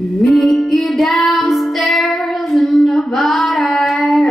Meet you downstairs in the bar.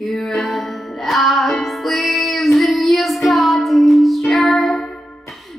You red out sleeves in your Scottish shirt.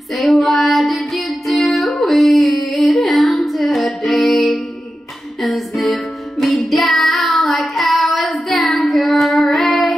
Say, why did you do it him today? And sniff me down like I was Tanqueray.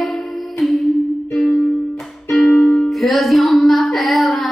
Cause you're my fella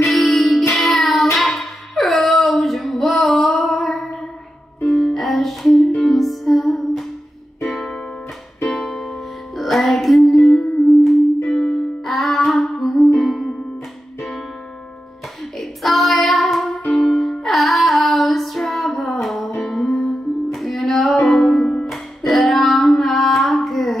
know that I'm not good.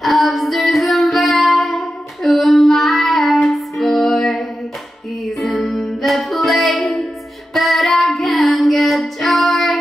Upstairs and back with my ex-boy. He's in the place, but I can't get joy.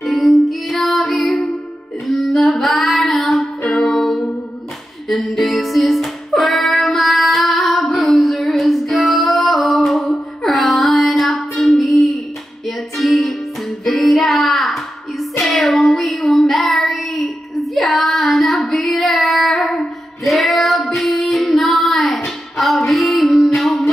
Thinking of you in the vinyl throws. And this is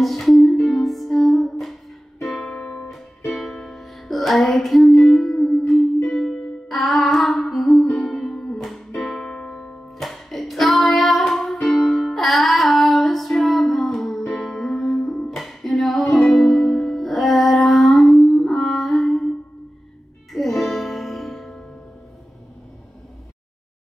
question myself like a new. I